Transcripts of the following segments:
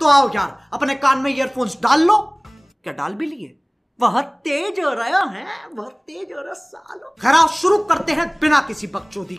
तो आओ यार, अपने कान में ईयरफोन्स डाल लो। क्या डाल भी लिए? बहुत तेज हो रहा है बहुत तेज हो रहा सालो। खरा शुरू करते हैं बिना किसी बकचोदी।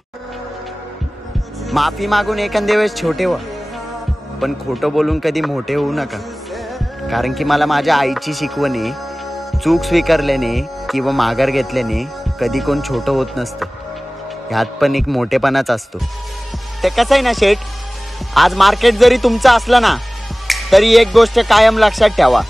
माफ़ी मागून एखाद्या वेळेस छोटे व्हा, पण खोटं बोलून कधी मोठे होऊ नका. कारण की मला माझ्या आईची शिकवण आहे चूक स्वीकारल्याने किंवा माघार घेतल्याने कधी कोण छोटं होत नसतं. ह्यात पण एक मोठेपणाच असतो. ते कसं आहे ना, शेठ? आज मार्केट जरी तुमचं असलं ना तरी एक गोष्ट कायम लक्षात ठेवा.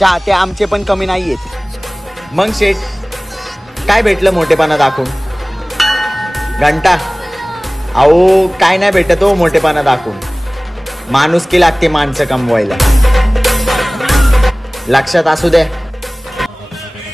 चाहते आमचे पण कमी नाही आहेत मग शेठ काय भेटलं मोठेपणा दाखवून? घंटा? अहो काय नाही भेटत हो मोठेपणा दाखवून. माणुसकी लागते माणसं कमवायला. लक्षात असू दे.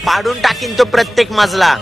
पाडून टाकीन तो प्रत्येक मजला.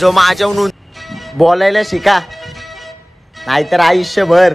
जो माझ्याहून बोलायला शिका. नाहीतर आयुष्यभर.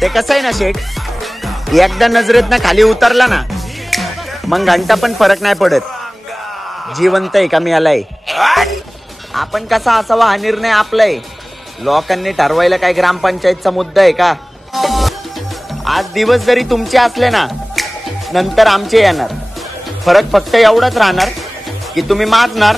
ते कसं आहे ना शेठ? एकदा नजरेत ना खाली उतरला ना मग घंटा पण फरक नाही पडत. जिवंत आहे का मी आलाय आपण कसा असावा हा निर्णय आपलाय. लोकांनी ठरवायला काय ग्रामपंचायतचा मुद्दा आहे का? आज दिवस जरी तुमचे असले ना नंतर आमचे येणार. फरक फक्त एवढाच राहणार की तुम्ही माजणार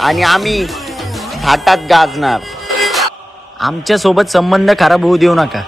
आणि आम्ही थाटात गाजणार. आमच्यासोबत संबंध खराब होऊ देऊ नका.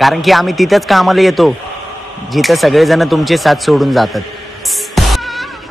कारण की आम्ही तिथंच कामाला येतो जिथं सगळेजण तुमचे साथ सोडून जातात.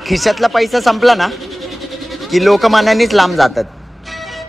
खिशातला पैसा संपला ना की लोकमानानेच लांब जातात.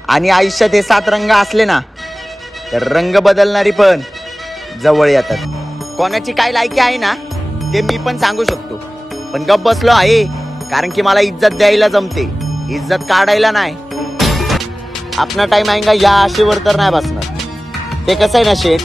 आणि आयुष्यात हे सात रंग असले ना तर रंग बदलणारी पण जवळ येतात. कोणाची काय लायकी आहे ना ते मी पण सांगू शकतो. पण गप बसलो आहे कारण की मला इज्जत द्यायला जमते. इज्जत काढायला नाही. आपला टाइम आहे का या आशेवर तर नाही बसणार ते कसं आहे ना, शेठ?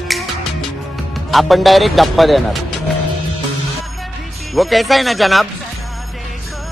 आपण डायरेक्ट गप्पा देणार. वो कैसा है ना, जनाब?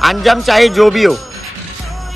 अंजाम चाहे जो भी हो।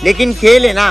लेकिन खेल है ना,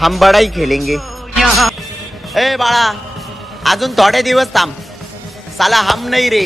हम बड़ा ही खेलेंगे। ए, बाळा, अजून थोडे दिवस थांब. साला हम नहीं रे।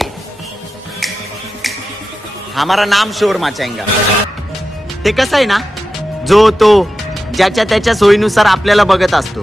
हमारा नाम शोर मचाएँगा. ते कसं आहे ना, जो तो ज्याच्या त्याच्या सोयीनुसार आपल्याला बघत असतो.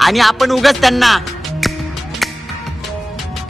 आणि आपण उगच त्यांना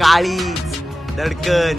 काळीज धडकन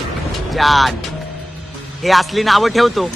जान हे असली नावं ठेवतो.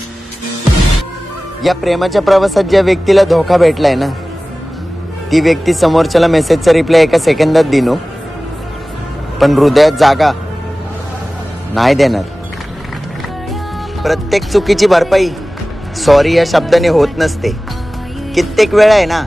या प्रेमाच्या प्रवासात ज्या व्यक्तीला धोका भेटलाय ना ती व्यक्ती समोरच्याला मेसेजचा रिप्लाय एका सेकंदात दिनो हो. पण हृदयात जागा नाही देणार. प्रत्येक चुकीची भरपाई सॉरी या शब्दाने होत नसते. कित्येक वेळा आहे ना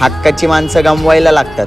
हक्काची माणसं गमवायला लागतात.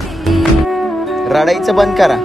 रडायचं बंद करा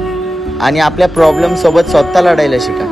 आणि आपल्या प्रॉब्लेम सोबत स्वतः लढायला शिका.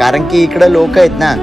कारण की इकडं लोक आहेत ना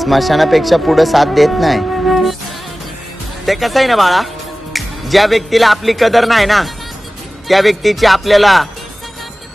स्मशानापेक्षा पुढे साथ देत नाही. ते कसं आहे ना बाळा ज्या व्यक्तीला आपली कदर नाही ना त्या व्यक्तीची आपल्याला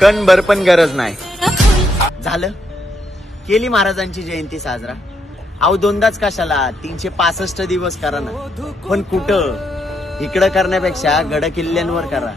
कणभर पण गरज नाही. झालं? केली महाराजांची जयंती साजरा. अहो दोनदाच कशाला? तीनशे पासष्ट दिवस करा ना. पण कुठं? इकडं करण्यापेक्षा गड किल्ल्यांवर करा.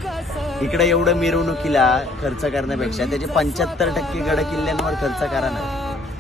इकडे एवढं मिरवणुकीला खर्च करण्यापेक्षा त्याचे पंच्याहत्तर टक्के गड किल्ल्यांवर खर्च करा ना.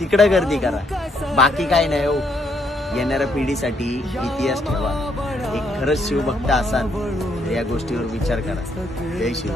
तिकडं गर्दी करा. बाकी काय नाही हो. येणाऱ्या पिढीसाठी इतिहास ठेवा. एक खरंच शिवभक्त असाल या गोष्टीवर विचार करा. जय शिव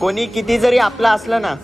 कोणी किती जरी आपला असलं ना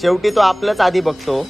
शेवटी तो आपलंच आधी बघतो.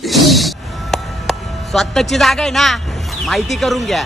स्वतःची जागा आहे ना माहिती करून घ्या.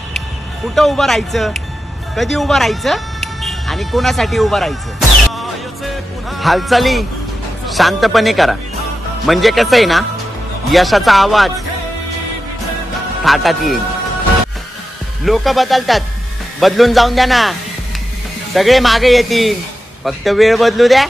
कुठं उभं राहायचं कधी उभं राहायचं आणि कोणासाठी उभं राहायचं. हालचाली शांतपणे करा. म्हणजे कसं आहे ना यशाचा आवाज थाटात येईल. लोक बदलतात. बदलून जाऊन द्या ना. सगळे मागे येतील. फक्त वेळ बदलू द्या.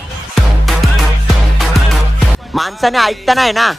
माणसाने ऐकताना आहे ना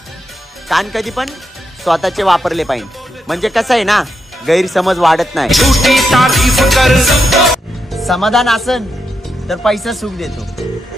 कान कधी पण स्वतःचे वापरले पाहिजे. म्हणजे कसं आहे ना गैरसमज वाढत नाही. समाधान असन तर पैसा सुख देतो.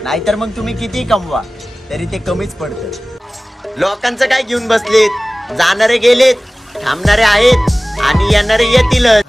नाहीतर मग तुम्ही किती कमवा तरी ते कमीच पडतं. लोकांचं काय घेऊन बसलेत? जाणारे गेलेत थांबणारे आहेत आणि येणारे येतीलच.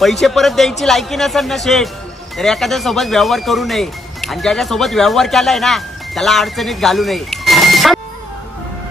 पैसे परत द्यायची लायकी नसेल ना शेठ. तर एखाद्या सोबत व्यवहार करू नये. आणि ज्याच्या सोबत व्यवहार केलाय ना त्याला अडचणीत घालू नये.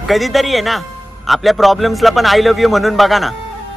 कधीतरी आहे ना आपल्या प्रॉब्लेम्सला पण आय लव्ह यू म्हणून बघा ना.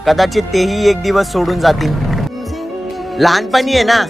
कदाचित तेही एक दिवस सोडून जातील. लहानपणी आहे ना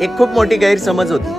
एक खूप मोठी गैरसमज होती.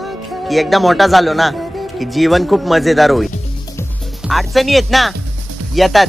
की एकदा मोठा झालो ना की जीवन खूप मजेदार होईल. अडचणी आहेत ना येतात.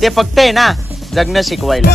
ते फक्त आहे ना जगणं शिकवायला.